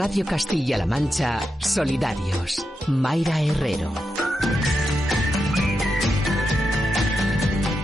Radio Castilla-La Mancha, Solidarios. Mayra Herrero.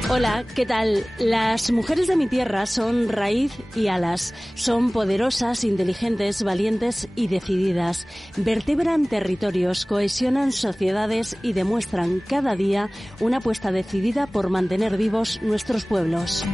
Hola, ¿qué tal? Las mujeres de mi tierra son raíz y alas. Son poderosas, inteligentes, valientes y decididas. Vertebran territorios, cohesionan sociedades y demuestran cada día una apuesta decidida por mantener vivos nuestros pueblos.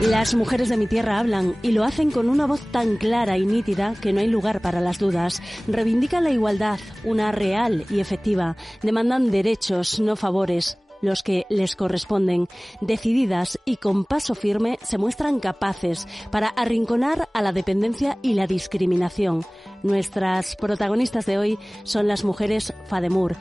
Las mujeres de mi tierra hablan y lo hacen con una voz tan clara y nítida que no hay lugar para las dudas. Reivindican la igualdad, una real y efectiva. Demandan derechos, no favores los que les corresponden. Decididas y con paso firme se muestran capaces para arrinconar a la dependencia y la discriminación. Nuestras protagonistas de hoy son las mujeres FADEMUR,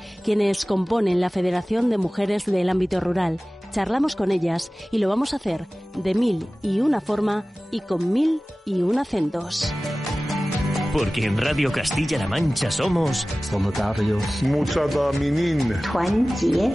quienes componen la Federación de Mujeres del Ámbito Rural charlamos con ellas y lo vamos a hacer de mil y una forma y con mil y un acentos. Porque en Radio Castilla-La Mancha somos solidarios,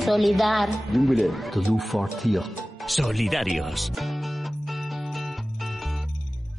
solidar, solidarios.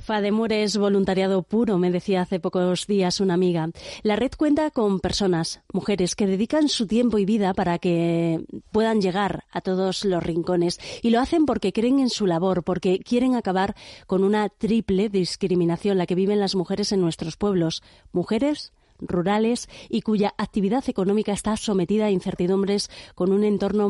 Fademur es voluntariado puro, me decía hace pocos días una amiga. La red cuenta con personas, mujeres, que dedican su tiempo y vida para que puedan llegar a todos los rincones. Y lo hacen porque creen en su labor, porque quieren acabar con una triple discriminación, la que viven las mujeres en nuestros pueblos. Mujeres, rurales y cuya actividad económica está sometida a incertidumbres con un entorno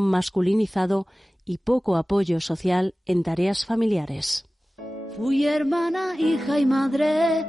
masculinizado y poco apoyo social en tareas familiares. Fui hermana, hija y madre,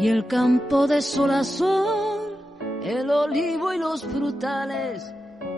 y el campo de sol a sol, el olivo y los frutales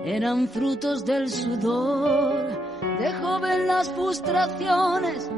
eran frutos del sudor. De joven las frustraciones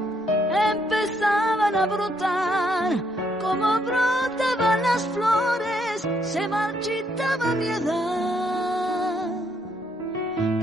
empezaban a brotar, como brotaban las flores, se marchitaba mi edad.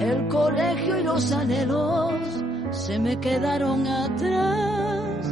El colegio y los anhelos se me quedaron atrás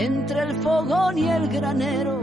entre el fogón y el granero,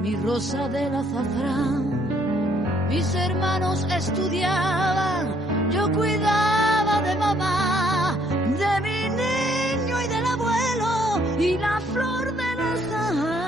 mi rosa del azafrán. Mis hermanos estudiaban, yo cuidaba de mamá, de mi niño y del abuelo y la flor del azahar.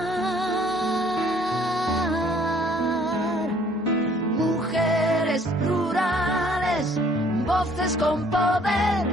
Mujeres rurales, voces con poder,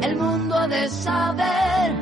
el mundo ha de saber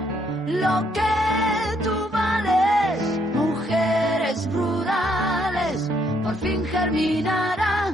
lo que germinará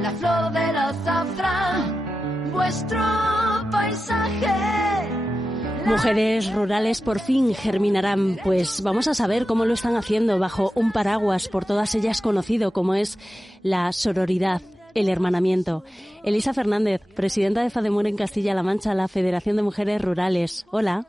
la flor del azafrán, vuestro paisaje. Mujeres rurales por fin germinarán, pues vamos a saber cómo lo están haciendo bajo un paraguas por todas ellas conocido como es la sororidad, el hermanamiento. Elisa Fernández, presidenta de FADEMUR en Castilla-La Mancha, la Federación de Mujeres Rurales. Hola.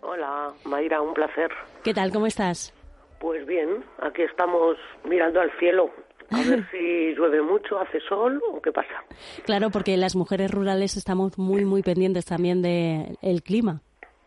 Hola, Mayra, un placer. ¿Qué tal? ¿Cómo estás? Pues bien, aquí estamos mirando al cielo. A ver si llueve mucho, hace sol o qué pasa. Claro, porque las mujeres rurales estamos muy, muy pendientes también del el clima.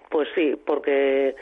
Pues sí, porque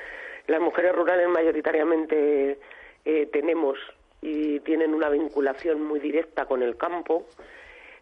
las mujeres rurales mayoritariamente eh, tenemos y tienen una vinculación muy directa con el campo,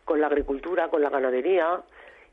con la agricultura, con la ganadería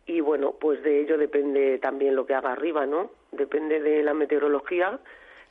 y bueno, pues de ello depende también lo que haga arriba, ¿no? Depende de la meteorología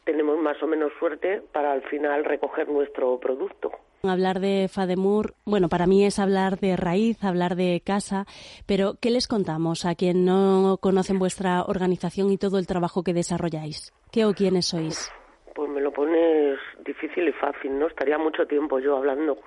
tenemos más o menos suerte para al final recoger nuestro producto. Hablar de Fademur, bueno, para mí es hablar de raíz, hablar de casa, pero ¿qué les contamos a quien no conocen vuestra organización y todo el trabajo que desarrolláis? ¿Qué o quiénes sois? Pues me lo pones difícil y fácil, ¿no? Estaría mucho tiempo yo hablando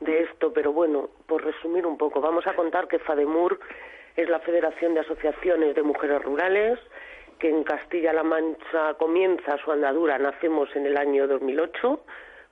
de esto, pero bueno, por resumir un poco, vamos a contar que Fademur es la Federación de Asociaciones de Mujeres Rurales, que en Castilla-La Mancha comienza su andadura. Nacemos en el año 2008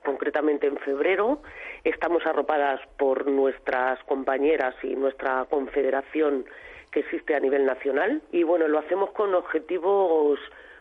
concretamente en febrero. Estamos arropadas por nuestras compañeras y nuestra confederación que existe a nivel nacional. Y bueno, lo hacemos con objetivos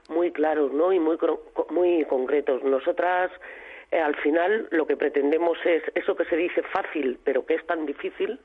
muy claros ¿no? y muy, muy concretos. Nosotras, eh, al final, lo que pretendemos es eso que se dice fácil, pero que es tan difícil,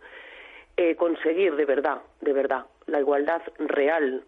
eh, conseguir de verdad, de verdad, la igualdad real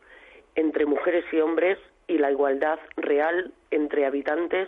entre mujeres y hombres y la igualdad real entre habitantes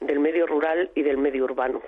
del medio rural y del medio urbano.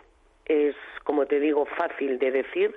Es, como te digo, fácil de decir,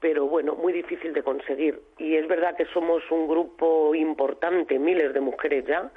pero bueno, muy difícil de conseguir. Y es verdad que somos un grupo importante, miles de mujeres ya,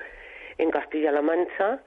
en Castilla-La Mancha,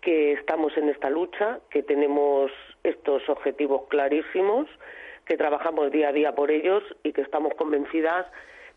que estamos en esta lucha, que tenemos estos objetivos clarísimos, que trabajamos día a día por ellos y que estamos convencidas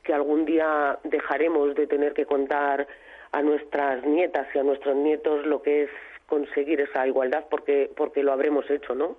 que algún día dejaremos de tener que contar a nuestras nietas y a nuestros nietos lo que es conseguir esa igualdad porque porque lo habremos hecho, ¿no?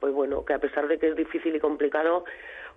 Pues bueno, que a pesar de que es difícil y complicado,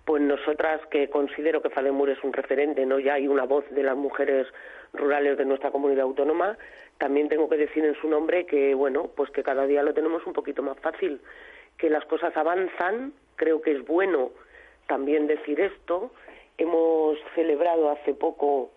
pues nosotras que considero que Fademur es un referente, ¿no? Ya hay una voz de las mujeres rurales de nuestra comunidad autónoma, también tengo que decir en su nombre que bueno, pues que cada día lo tenemos un poquito más fácil, que las cosas avanzan, creo que es bueno también decir esto. Hemos celebrado hace poco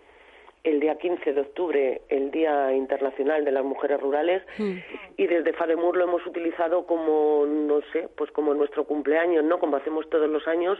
el día 15 de octubre, el Día Internacional de las Mujeres Rurales, mm. y desde FADEMUR lo hemos utilizado como, no sé, pues como nuestro cumpleaños, ¿no? Como hacemos todos los años,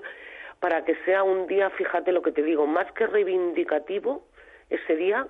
para que sea un día, fíjate lo que te digo, más que reivindicativo, ese día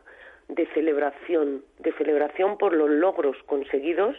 de celebración, de celebración por los logros conseguidos,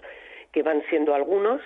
que van siendo algunos,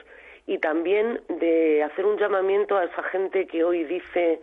y también de hacer un llamamiento a esa gente que hoy dice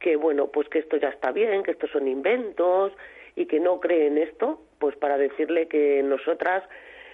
que, bueno, pues que esto ya está bien, que estos son inventos, y que no cree en esto, pues para decirle que nosotras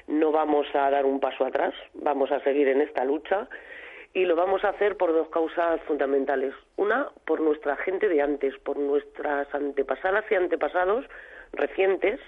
no vamos a dar un paso atrás, vamos a seguir en esta lucha y lo vamos a hacer por dos causas fundamentales. Una, por nuestra gente de antes, por nuestras antepasadas y antepasados recientes,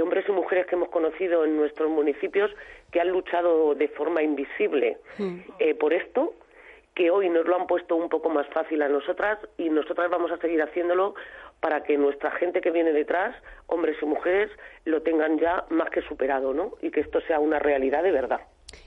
hombres y mujeres que hemos conocido en nuestros municipios que han luchado de forma invisible mm. eh, por esto, que hoy nos lo han puesto un poco más fácil a nosotras y nosotras vamos a seguir haciéndolo para que nuestra gente que viene detrás, hombres y mujeres, lo tengan ya más que superado, ¿no? Y que esto sea una realidad de verdad.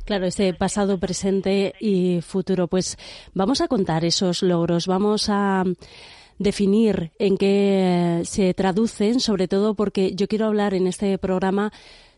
Claro, ese pasado, presente y futuro. Pues vamos a contar esos logros, vamos a definir en qué se traducen, sobre todo porque yo quiero hablar en este programa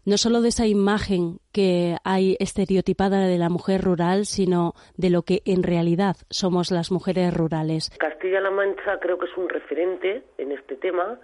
no solo de esa imagen que hay estereotipada de la mujer rural, sino de lo que en realidad somos las mujeres rurales. Castilla-La Mancha creo que es un referente en este tema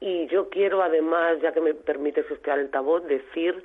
y yo quiero además, ya que me permites este altavoz, decir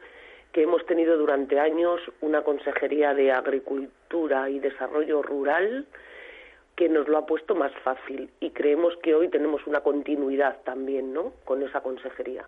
que hemos tenido durante años una Consejería de Agricultura y Desarrollo Rural que nos lo ha puesto más fácil y creemos que hoy tenemos una continuidad también, ¿no? Con esa consejería.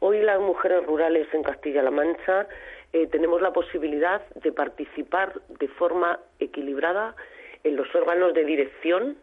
Hoy las mujeres rurales en Castilla-La Mancha eh, tenemos la posibilidad de participar de forma equilibrada en los órganos de dirección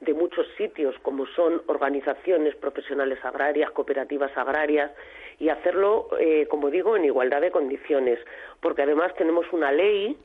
de muchos sitios, como son organizaciones profesionales agrarias, cooperativas agrarias, y hacerlo, eh, como digo, en igualdad de condiciones, porque además tenemos una ley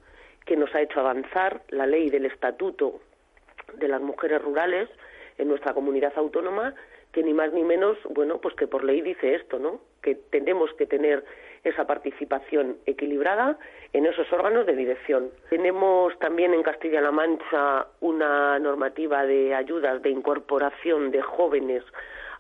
que nos ha hecho avanzar, la ley del Estatuto de las Mujeres Rurales en nuestra comunidad autónoma, que ni más ni menos, bueno, pues que por ley dice esto, ¿no? Que tenemos que tener esa participación equilibrada en esos órganos de dirección. Tenemos también en Castilla-La Mancha una normativa de ayudas de incorporación de jóvenes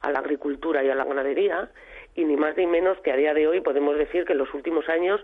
a la agricultura y a la ganadería y ni más ni menos que a día de hoy podemos decir que en los últimos años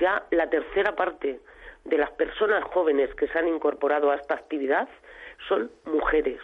ya la tercera parte de las personas jóvenes que se han incorporado a esta actividad son mujeres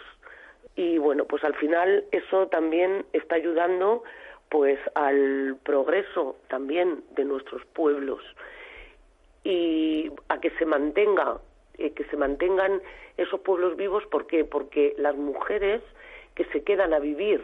y bueno, pues al final eso también está ayudando pues al progreso también de nuestros pueblos y a que se mantenga eh, que se mantengan esos pueblos vivos ¿por qué? porque las mujeres que se quedan a vivir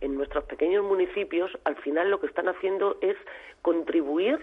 en nuestros pequeños municipios al final lo que están haciendo es contribuir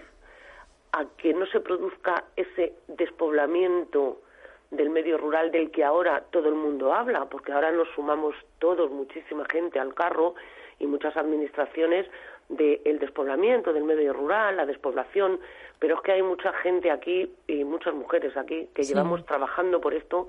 a que no se produzca ese despoblamiento del medio rural del que ahora todo el mundo habla, porque ahora nos sumamos todos, muchísima gente al carro y muchas administraciones del despoblamiento del medio rural, la despoblación, pero es que hay mucha gente aquí y muchas mujeres aquí que llevamos trabajando por esto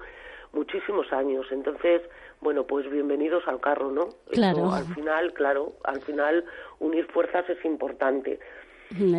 muchísimos años. Entonces, bueno, pues bienvenidos al carro, ¿no? Claro. al final, claro, al final unir fuerzas es importante.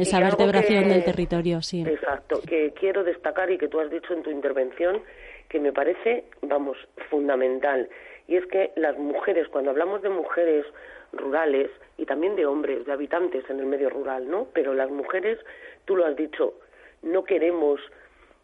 Esa vertebración del territorio, sí. Exacto, que quiero destacar y que tú has dicho en tu intervención que me parece, vamos, fundamental. Y es que las mujeres, cuando hablamos de mujeres rurales y también de hombres, de habitantes en el medio rural, ¿no? Pero las mujeres, tú lo has dicho, no queremos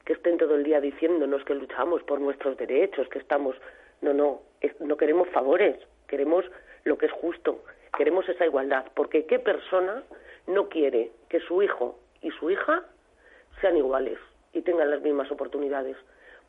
que estén todo el día diciéndonos que luchamos por nuestros derechos, que estamos... No, no, no queremos favores, queremos lo que es justo, queremos esa igualdad, porque ¿qué persona no quiere que su hijo y su hija sean iguales y tengan las mismas oportunidades?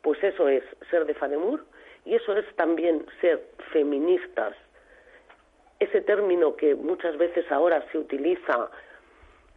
Pues eso es ser de Fademur y eso es también ser feministas. Ese término que muchas veces ahora se utiliza,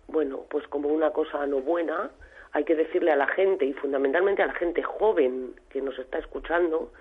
bueno, pues como una cosa no buena, hay que decirle a la gente y fundamentalmente a la gente joven que nos está escuchando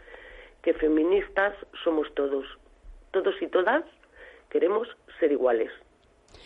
que feministas somos todos, todos y todas queremos ser iguales.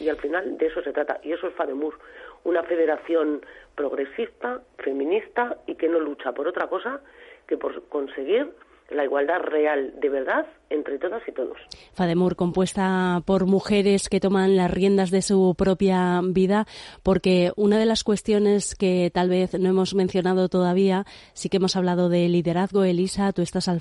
Y al final de eso se trata. Y eso es FADEMUR, una federación progresista, feminista y que no lucha por otra cosa que por conseguir la igualdad real de verdad entre todas y todos. Fademur, compuesta por mujeres que toman las riendas de su propia vida, porque una de las cuestiones que tal vez no hemos mencionado todavía, sí que hemos hablado de liderazgo. Elisa, tú estás al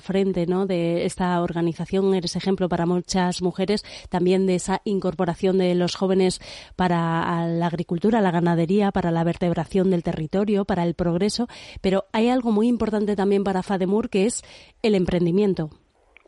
frente ¿no? de esta organización, eres ejemplo para muchas mujeres, también de esa incorporación de los jóvenes para la agricultura, la ganadería, para la vertebración del territorio, para el progreso, pero hay algo muy importante también para Fademur que es el emprendimiento.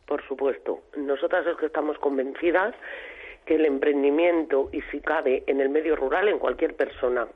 Por supuesto. Nosotras es que estamos convencidas que el emprendimiento, y si cabe en el medio rural, en cualquier persona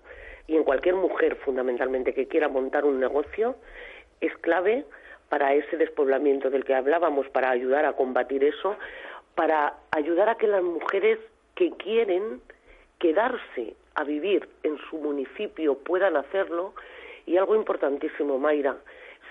y en cualquier mujer fundamentalmente que quiera montar un negocio, es clave para ese despoblamiento del que hablábamos, para ayudar a combatir eso, para ayudar a que las mujeres que quieren quedarse a vivir en su municipio puedan hacerlo. Y algo importantísimo, Mayra,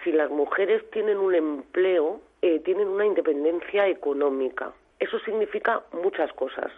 si las mujeres tienen un empleo, eh, tienen una independencia económica. Eso significa muchas cosas,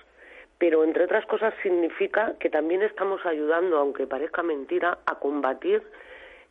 pero entre otras cosas significa que también estamos ayudando, aunque parezca mentira, a combatir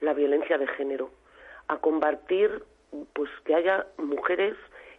la violencia de género, a combatir pues que haya mujeres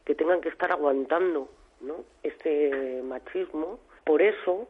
que tengan que estar aguantando ¿no? este machismo. Por eso,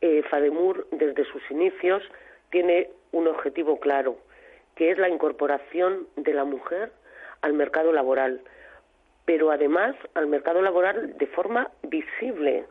eh, Fademur, desde sus inicios, tiene un objetivo claro, que es la incorporación de la mujer al mercado laboral, pero además al mercado laboral de forma visible,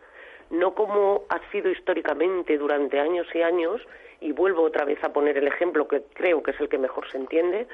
no como ha sido históricamente durante años y años, y vuelvo otra vez a poner el ejemplo que creo que es el que mejor se entiende,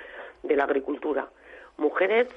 de la agricultura. Mujeres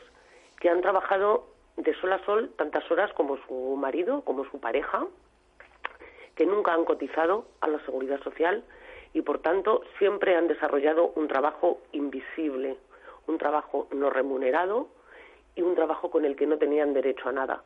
que han trabajado de sol a sol tantas horas como su marido, como su pareja, que nunca han cotizado a la seguridad social y por tanto siempre han desarrollado un trabajo invisible, un trabajo no remunerado y un trabajo con el que no tenían derecho a nada.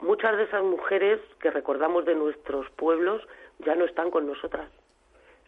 Muchas de esas mujeres que recordamos de nuestros pueblos ya no están con nosotras.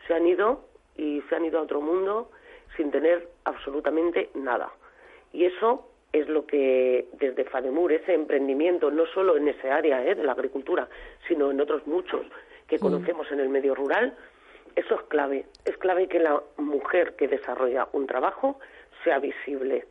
Se han ido y se han ido a otro mundo sin tener absolutamente nada. Y eso es lo que desde Fademur, ese emprendimiento, no solo en ese área ¿eh? de la agricultura, sino en otros muchos que mm. conocemos en el medio rural, eso es clave. Es clave que la mujer que desarrolla un trabajo sea visible,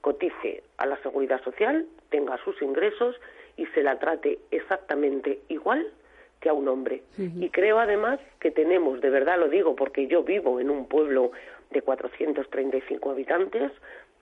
cotice a la seguridad social, tenga sus ingresos y se la trate exactamente igual que a un hombre. Y creo además que tenemos, de verdad lo digo porque yo vivo en un pueblo de 435 habitantes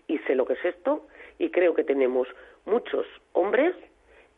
y sé lo que es esto, y creo que tenemos muchos hombres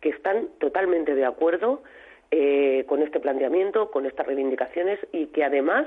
que están totalmente de acuerdo eh, con este planteamiento, con estas reivindicaciones y que además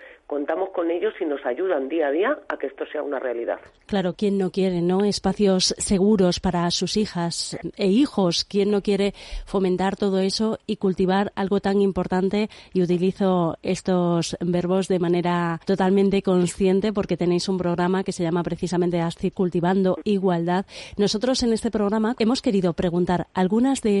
contamos con ellos y nos ayudan día a día a que esto sea una realidad. Claro, ¿quién no quiere, no? Espacios seguros para sus hijas e hijos. ¿Quién no quiere fomentar todo eso y cultivar algo tan importante? Y utilizo estos verbos de manera totalmente consciente porque tenéis un programa que se llama precisamente ASCI Cultivando Igualdad. Nosotros en este programa hemos querido preguntar a algunas de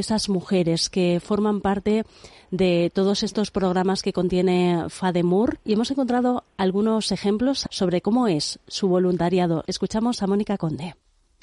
esas mujeres que forman parte de todos estos programas que contiene FADEMUR y hemos encontrado algunos ejemplos sobre cómo es su voluntariado. Escuchamos a Mónica Conde.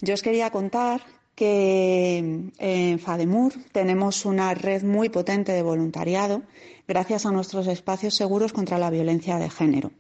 Yo os quería contar que en FADEMUR tenemos una red muy potente de voluntariado gracias a nuestros espacios seguros contra la violencia de género.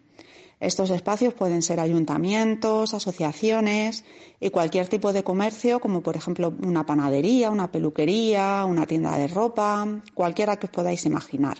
Estos espacios pueden ser ayuntamientos, asociaciones y cualquier tipo de comercio, como por ejemplo una panadería, una peluquería, una tienda de ropa, cualquiera que os podáis imaginar.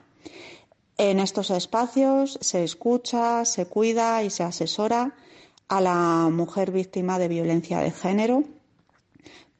En estos espacios se escucha, se cuida y se asesora a la mujer víctima de violencia de género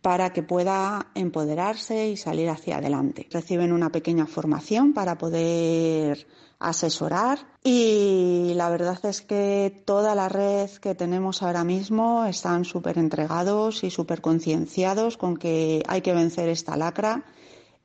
para que pueda empoderarse y salir hacia adelante. Reciben una pequeña formación para poder asesorar y la verdad es que toda la red que tenemos ahora mismo están súper entregados y súper concienciados con que hay que vencer esta lacra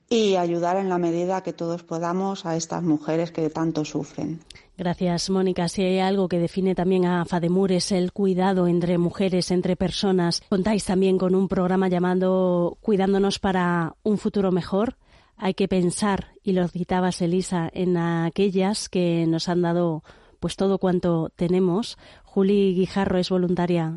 y ayudar en la medida que todos podamos a estas mujeres que tanto sufren. Gracias, Mónica. Si hay algo que define también a FADEMUR es el cuidado entre mujeres, entre personas. Contáis también con un programa llamado Cuidándonos para un futuro mejor. Hay que pensar, y lo citabas, Elisa, en aquellas que nos han dado pues todo cuanto tenemos. Juli Guijarro es voluntaria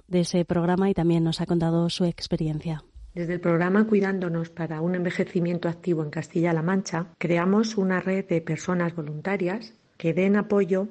de ese programa y también nos ha contado su experiencia. Desde el programa Cuidándonos para un envejecimiento activo en Castilla-La Mancha, creamos una red de personas voluntarias que den apoyo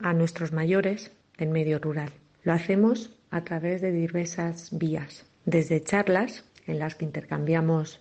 a nuestros mayores en medio rural. Lo hacemos a través de diversas vías, desde charlas en las que intercambiamos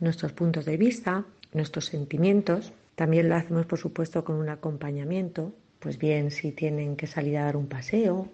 nuestros puntos de vista, nuestros sentimientos. También lo hacemos, por supuesto, con un acompañamiento, pues bien si tienen que salir a dar un paseo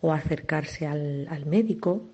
o acercarse al, al médico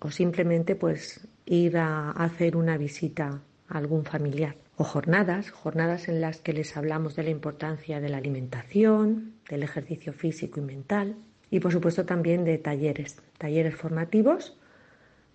o simplemente pues ir a hacer una visita a algún familiar. O jornadas, jornadas en las que les hablamos de la importancia de la alimentación, del ejercicio físico y mental y por supuesto también de talleres, talleres formativos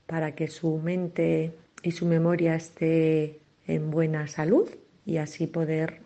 para que su mente y su memoria esté en buena salud y así poder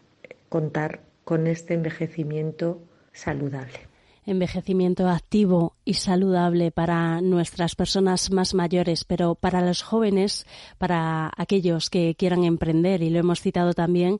contar con este envejecimiento saludable envejecimiento activo y saludable para nuestras personas más mayores, pero para los jóvenes, para aquellos que quieran emprender, y lo hemos citado también,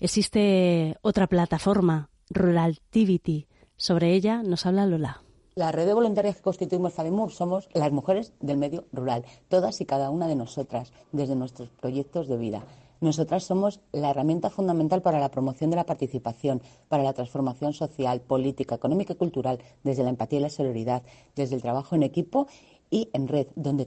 existe otra plataforma, Ruraltivity. Sobre ella nos habla Lola. La red de voluntarias que constituimos FADEMUR somos las mujeres del medio rural, todas y cada una de nosotras, desde nuestros proyectos de vida. Nosotras somos la herramienta fundamental para la promoción de la participación, para la transformación social, política, económica y cultural, desde la empatía y la solidaridad, desde el trabajo en equipo y en red, donde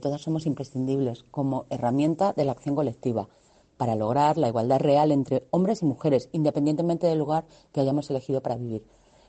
todas somos imprescindibles como herramienta de la acción colectiva para lograr la igualdad real entre hombres y mujeres, independientemente del lugar que hayamos elegido para vivir.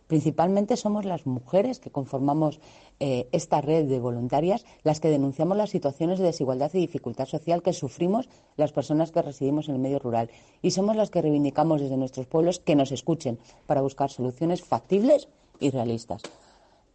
Principalmente somos las mujeres que conformamos eh, esta red de voluntarias las que denunciamos las situaciones de desigualdad y dificultad social que sufrimos las personas que residimos en el medio rural. Y somos las que reivindicamos desde nuestros pueblos que nos escuchen para buscar soluciones factibles y realistas.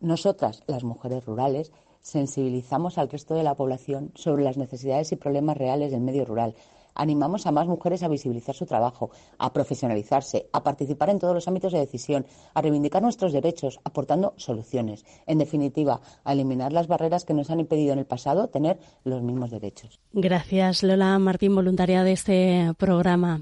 Nosotras, las mujeres rurales, sensibilizamos al resto de la población sobre las necesidades y problemas reales del medio rural animamos a más mujeres a visibilizar su trabajo, a profesionalizarse, a participar en todos los ámbitos de decisión, a reivindicar nuestros derechos, aportando soluciones. En definitiva, a eliminar las barreras que nos han impedido en el pasado tener los mismos derechos. Gracias, Lola Martín, voluntaria de este programa.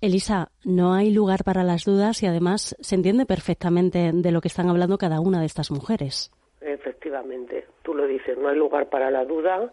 Elisa, no hay lugar para las dudas y además se entiende perfectamente de lo que están hablando cada una de estas mujeres. Efectivamente, tú lo dices, no hay lugar para la duda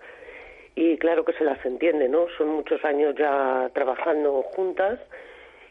y claro que se las entiende, ¿no? Son muchos años ya trabajando juntas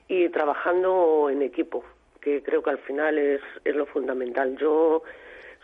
y trabajando en equipo, que creo que al final es, es lo fundamental. Yo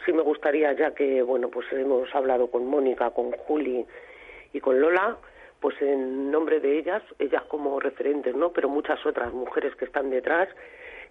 sí me gustaría, ya que, bueno, pues hemos hablado con Mónica, con Juli y con Lola, pues en nombre de ellas, ellas como referentes, ¿no? Pero muchas otras mujeres que están detrás,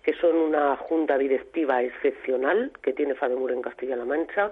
que son una junta directiva excepcional que tiene Fademur en Castilla-La Mancha,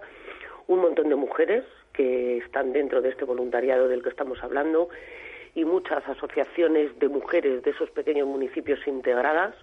un montón de mujeres que están dentro de este voluntariado del que estamos hablando y muchas asociaciones de mujeres de esos pequeños municipios integradas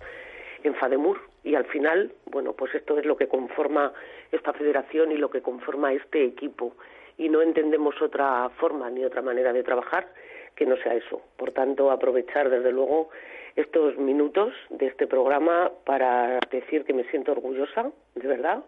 en FADEMUR y al final, bueno, pues esto es lo que conforma esta federación y lo que conforma este equipo y no entendemos otra forma ni otra manera de trabajar que no sea eso. Por tanto, aprovechar desde luego estos minutos de este programa para decir que me siento orgullosa, de verdad,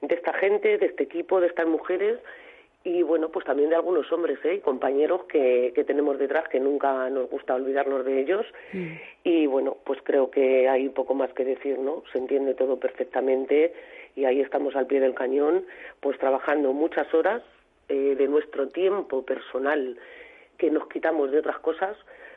de esta gente, de este equipo, de estas mujeres y bueno, pues también de algunos hombres, ¿eh? compañeros que, que tenemos detrás, que nunca nos gusta olvidarnos de ellos. Mm. Y bueno, pues creo que hay poco más que decir, ¿no? Se entiende todo perfectamente y ahí estamos al pie del cañón, pues trabajando muchas horas eh, de nuestro tiempo personal que nos quitamos de otras cosas,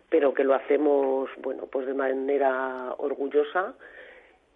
pero que lo hacemos, bueno, pues de manera orgullosa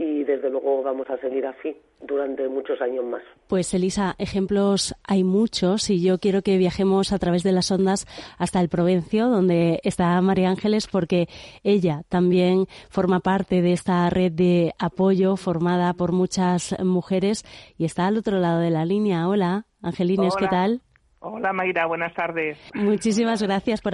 y desde luego vamos a seguir así durante muchos años más. Pues Elisa, ejemplos hay muchos y yo quiero que viajemos a través de las ondas hasta el Provencio, donde está María Ángeles, porque ella también forma parte de esta red de apoyo formada por muchas mujeres y está al otro lado de la línea. Hola, Angelines, ¿qué tal? Hola Mayra, buenas tardes. Muchísimas gracias por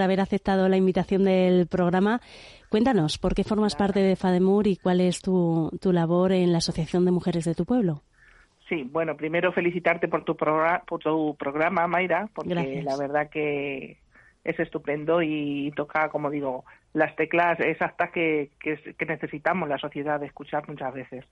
haber aceptado la invitación del programa. Cuéntanos, ¿por qué formas parte de FADEMUR y cuál es tu, tu labor en la Asociación de Mujeres de tu pueblo? Sí, bueno, primero felicitarte por tu, por tu programa, Mayra, porque la verdad que es estupendo y toca, como digo, las teclas exactas que, que, que necesitamos la sociedad de escuchar muchas veces.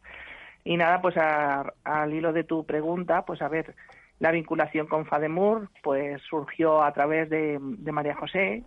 Y nada, pues al hilo de tu pregunta, pues a ver, la vinculación con FADEMUR pues surgió a través de, María José,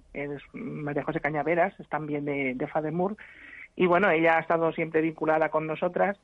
María José Cañaveras, es también de, de, FADEMUR, y bueno, ella ha estado siempre vinculada con nosotras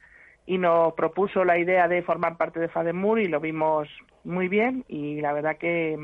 y nos propuso la idea de formar parte de FADEMUR y lo vimos muy bien y la verdad que,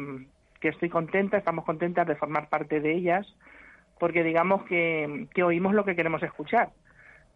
que estoy contenta, estamos contentas de formar parte de ellas porque digamos que, que oímos lo que queremos escuchar.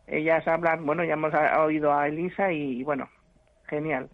Ellas hablan, bueno, ya hemos oído a Elisa y bueno, genial.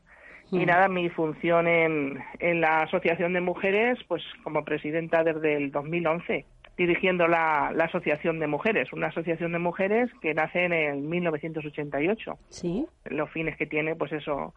Y nada, mi función en, en la Asociación de Mujeres, pues como presidenta desde el 2011, dirigiendo la, la Asociación de Mujeres, una asociación de mujeres que nace en el 1988. Sí. Los fines que tiene, pues eso,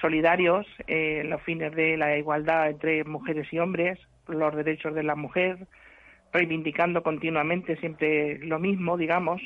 solidarios, eh, los fines de la igualdad entre mujeres y hombres, los derechos de la mujer, reivindicando continuamente siempre lo mismo, digamos,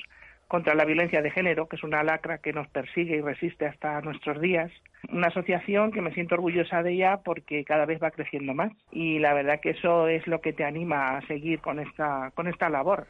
contra la violencia de género, que es una lacra que nos persigue y resiste hasta nuestros días. Una asociación que me siento orgullosa de ella porque cada vez va creciendo más y la verdad que eso es lo que te anima a seguir con esta, con esta labor.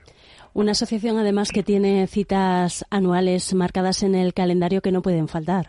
Una asociación además que tiene citas anuales marcadas en el calendario que no pueden faltar.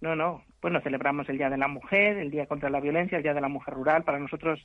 No, no. Bueno, celebramos el Día de la Mujer, el Día contra la Violencia, el Día de la Mujer Rural. Para nosotros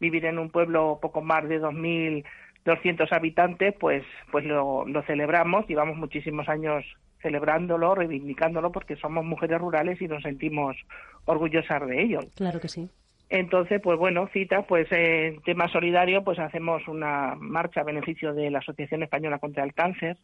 vivir en un pueblo poco más de 2.000 200 habitantes, pues, pues lo, lo celebramos, llevamos muchísimos años celebrándolo, reivindicándolo, porque somos mujeres rurales y nos sentimos orgullosas de ello. Claro que sí. Entonces, pues bueno, cita, pues en tema solidario, pues hacemos una marcha a beneficio de la Asociación Española contra el Cáncer.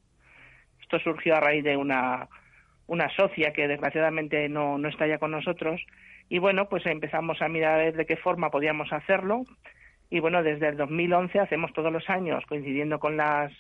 Esto surgió a raíz de una, una socia que desgraciadamente no, no está ya con nosotros. Y bueno, pues empezamos a mirar de qué forma podíamos hacerlo. Y bueno, desde el 2011 hacemos todos los años, coincidiendo con las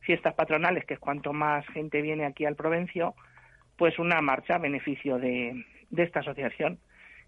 fiestas patronales, que es cuanto más gente viene aquí al Provencio, pues una marcha a beneficio de, esta asociación.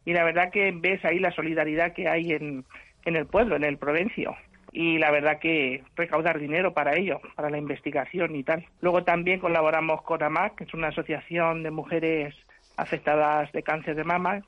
Y la verdad que ves ahí la solidaridad que hay en, en el pueblo, en el Provencio. Y la verdad que recaudar dinero para ello, para la investigación y tal. Luego también colaboramos con AMAC, que es una asociación de mujeres afectadas de cáncer de mama,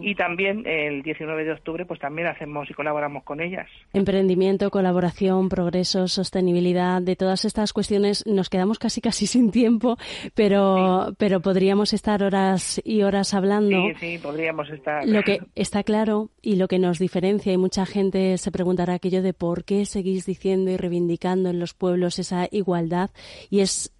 y también el 19 de octubre pues también hacemos y colaboramos con ellas. Emprendimiento, colaboración, progreso, sostenibilidad, de todas estas cuestiones nos quedamos casi casi sin tiempo, pero pero podríamos estar horas y horas hablando. Sí, sí, podríamos estar. Lo que está claro y lo que nos diferencia y mucha gente se preguntará aquello de por qué seguís diciendo y reivindicando en los pueblos esa igualdad y es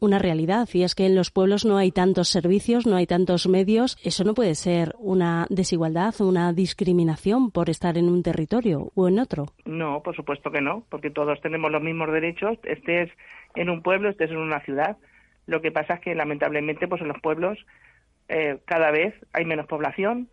una realidad y es que en los pueblos no hay tantos servicios, no hay tantos medios. Eso no puede ser una desigualdad, una discriminación por estar en un territorio o en otro. No, por supuesto que no, porque todos tenemos los mismos derechos, estés en un pueblo, estés en una ciudad. Lo que pasa es que lamentablemente pues en los pueblos eh, cada vez hay menos población,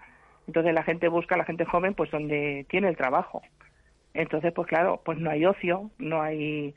entonces la gente busca, la gente joven, pues donde tiene el trabajo. Entonces, pues claro, pues no hay ocio, no hay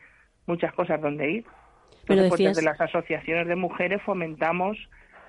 muchas cosas donde ir. Pero pues desde las asociaciones de mujeres fomentamos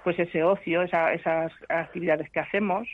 pues ese ocio, esas actividades que hacemos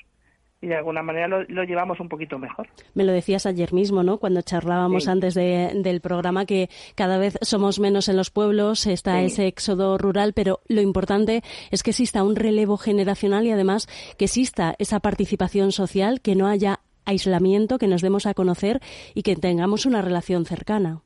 y de alguna manera lo, llevamos un poquito mejor. Me lo decías ayer mismo, ¿no? Cuando charlábamos antes del programa que cada vez somos menos en los pueblos, está ese éxodo rural, pero lo importante es que exista un relevo generacional y además que exista esa participación social, que no haya aislamiento, que nos demos a conocer y que tengamos una relación cercana.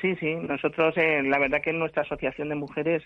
Sí, sí, nosotros eh, la verdad que en nuestra asociación de mujeres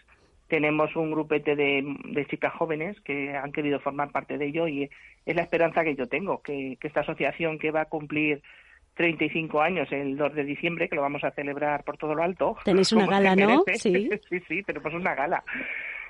tenemos un grupete de, de, chicas jóvenes que han querido formar parte de ello y es la esperanza que yo tengo, que, esta asociación que va a cumplir 35 años el 2 de diciembre, que lo vamos a celebrar por todo lo alto. Tenéis una gala, ¿no? Sí. sí, sí, tenemos una gala.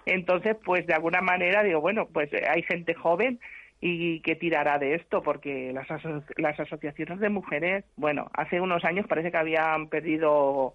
Entonces, pues de alguna manera digo, bueno, pues eh, hay gente joven y que tirará de esto, porque las, las asociaciones de mujeres, bueno, hace unos años parece que habían perdido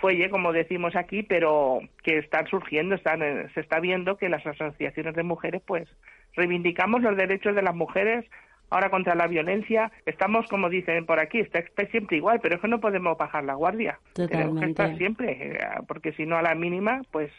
fuelle, como decimos aquí, pero que están surgiendo, están, eh, se está viendo que las asociaciones de mujeres, pues, reivindicamos los derechos de las mujeres ahora contra la violencia. Estamos, como dicen por aquí, está, siempre igual, pero es que no podemos bajar la guardia. Tenemos que estar siempre, eh, porque si no a la mínima, pues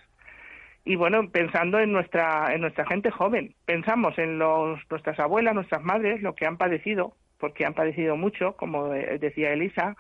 y bueno, pensando en nuestra en nuestra gente joven, pensamos en los nuestras abuelas, nuestras madres, lo que han padecido, porque han padecido mucho, como eh, decía Elisa,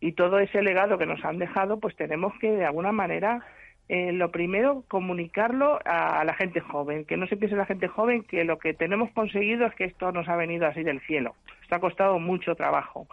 y todo ese legado que nos han dejado, pues tenemos que de alguna manera eh, lo primero comunicarlo a, la gente joven, que no se piense la gente joven que lo que tenemos conseguido es que esto nos ha venido así del cielo. Esto ha costado mucho trabajo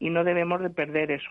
y no debemos de perder eso.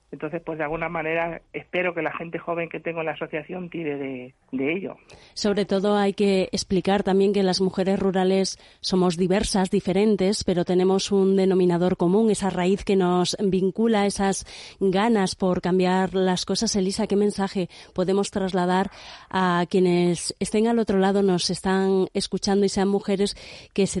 Entonces, pues de alguna manera espero que la gente joven que tengo en la asociación tire de, ello. Sobre todo hay que explicar también que las mujeres rurales somos diversas, diferentes, pero tenemos un denominador común, esa raíz que nos vincula, esas ganas por cambiar las cosas. Elisa, ¿qué mensaje podemos trasladar a quienes estén al otro lado, nos están escuchando y sean mujeres que se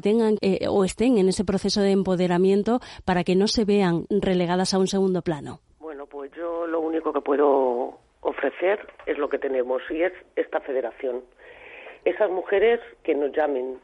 tengan eh, o estén en ese proceso de empoderamiento para que no se vean relegadas a un segundo plano? Pues yo lo único que puedo ofrecer es lo que tenemos y es esta federación. Esas mujeres que nos llamen,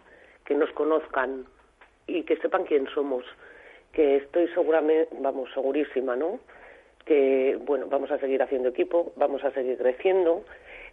que nos conozcan y que sepan quién somos, que estoy seguramente, vamos, segurísima, ¿no? Que, bueno, vamos a seguir haciendo equipo, vamos a seguir creciendo.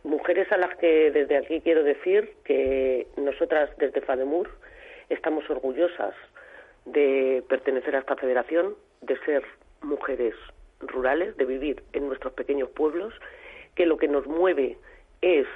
Mujeres a las que desde aquí quiero decir que nosotras desde FADEMUR estamos orgullosas de pertenecer a esta federación, de ser mujeres rurales, de vivir en nuestros pequeños pueblos, que lo que nos mueve es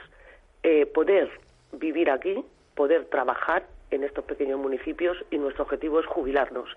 eh, poder vivir aquí, poder trabajar en estos pequeños municipios y nuestro objetivo es jubilarnos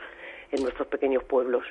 en nuestros pequeños pueblos.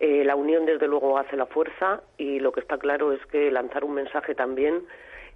Eh, la unión, desde luego, hace la fuerza y lo que está claro es que lanzar un mensaje también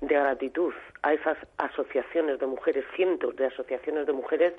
de gratitud a esas asociaciones de mujeres, cientos de asociaciones de mujeres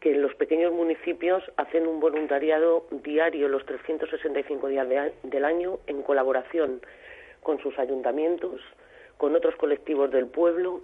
que los pequeños municipios hacen un voluntariado diario los 365 días del año en colaboración con sus ayuntamientos, con otros colectivos del pueblo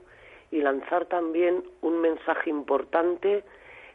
y lanzar también un mensaje importante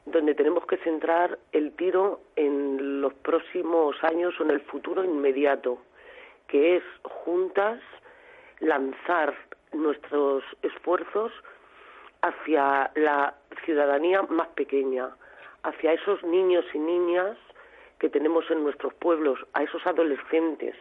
donde tenemos que centrar el tiro en los próximos años o en el futuro inmediato, que es juntas lanzar nuestros esfuerzos hacia la ciudadanía más pequeña, hacia esos niños y niñas que tenemos en nuestros pueblos, a esos adolescentes,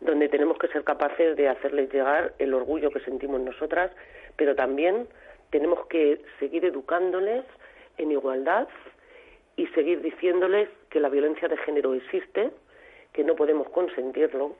donde tenemos que ser capaces de hacerles llegar el orgullo que sentimos nosotras, pero también tenemos que seguir educándoles en igualdad y seguir diciéndoles que la violencia de género existe, que no podemos consentirlo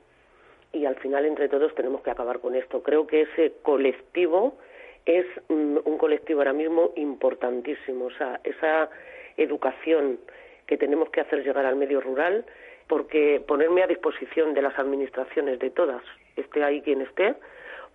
y al final entre todos tenemos que acabar con esto. Creo que ese colectivo es un colectivo ahora mismo importantísimo. O sea, esa educación que tenemos que hacer llegar al medio rural, porque ponerme a disposición de las administraciones de todas, esté ahí quien esté,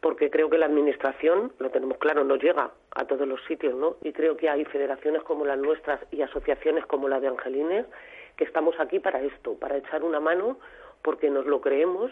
porque creo que la administración, lo tenemos claro, no llega a todos los sitios, ¿no? Y creo que hay federaciones como las nuestras y asociaciones como la de Angelines que estamos aquí para esto, para echar una mano porque nos lo creemos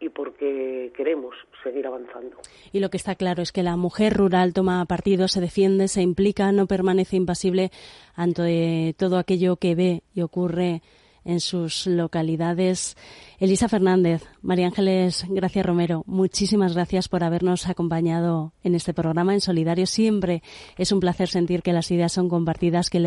y porque queremos seguir avanzando. Y lo que está claro es que la mujer rural toma partido, se defiende, se implica, no permanece impasible ante todo aquello que ve y ocurre en sus localidades. Elisa Fernández, María Ángeles Gracia Romero, muchísimas gracias por habernos acompañado en este programa en Solidario. Siempre es un placer sentir que las ideas son compartidas, que el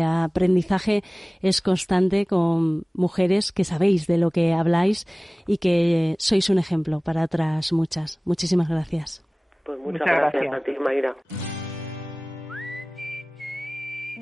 aprendizaje es constante con mujeres que sabéis de lo que habláis y que sois un ejemplo para otras muchas. Muchísimas gracias. Pues muchas, gracias a ti, Mayra.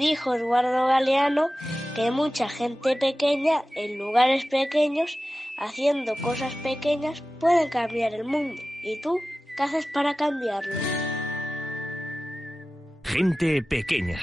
Dijo Eduardo Galeano que mucha gente pequeña en lugares pequeños, haciendo cosas pequeñas, pueden cambiar el mundo. ¿Y tú qué haces para cambiarlo? Gente pequeña.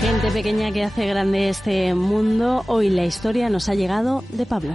Gente pequeña que hace grande este mundo. Hoy la historia nos ha llegado de Pablo.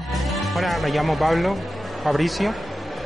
Hola, me llamo Pablo Fabricio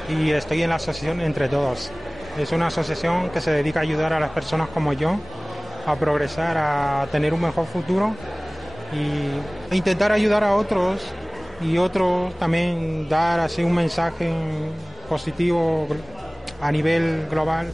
y estoy en la asociación Entre Todos. Es una asociación que se dedica a ayudar a las personas como yo a progresar, a tener un mejor futuro y intentar ayudar a otros y otros también dar así un mensaje positivo a nivel global.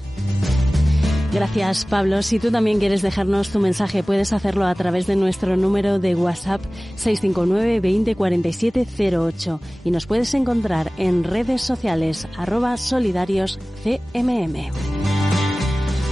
Gracias, Pablo. Si tú también quieres dejarnos tu mensaje, puedes hacerlo a través de nuestro número de WhatsApp 659 20 47 08 y nos puedes encontrar en redes sociales arroba solidarios.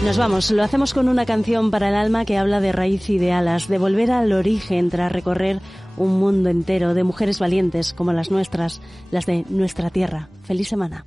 Nos vamos, lo hacemos con una canción para el alma que habla de raíz y de alas, de volver al origen tras recorrer un mundo entero de mujeres valientes como las nuestras, las de nuestra tierra. Feliz semana.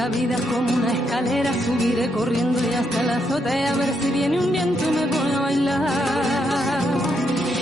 Esta vida es como una escalera, subiré corriendo y hasta la azotea a ver si viene un viento y me pone a bailar.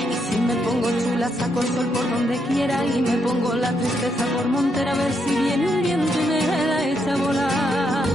Y si me pongo chula, saco el sol por donde quiera y me pongo la tristeza por montera a ver si viene un viento y me la echa a volar.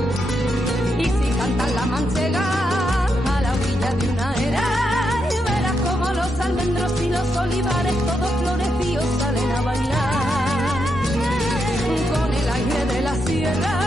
Y si cantan la manchega a la orilla de una era, y verás como los almendros y los olivares todos florecidos salen a bailar. Con el aire de la sierra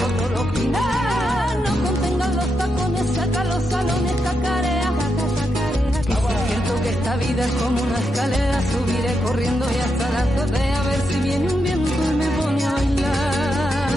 No contengan los tacones, saca los salones, cacarea, cacarea. Es cierto que esta vida es como una escalera, subiré corriendo y hasta la azotea a ver si viene un viento y me pone a bailar.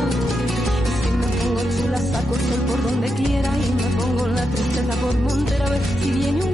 Y si me pongo chula, saco el sol por donde quiera y me pongo la tristeza por montera a ver si viene un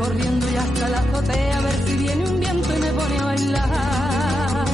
corriendo y hasta la azotea a ver si viene un viento y me pone a bailar.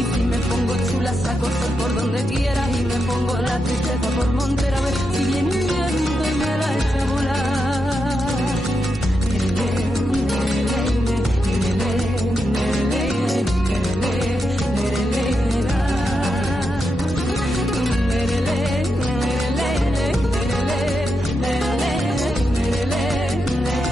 Y si me pongo chula saco sol por donde quiera y me pongo la tristeza por montera a ver si viene un viento y me la echa a volar.